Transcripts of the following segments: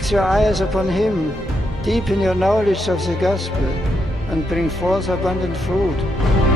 Fix your eyes upon Him, deepen your knowledge of the gospel, and bring forth abundant fruit.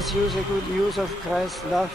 Back with you good use of Christ's love,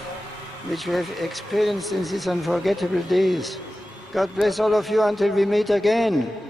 which we have experienced in these unforgettable days. God bless all of you until we meet again.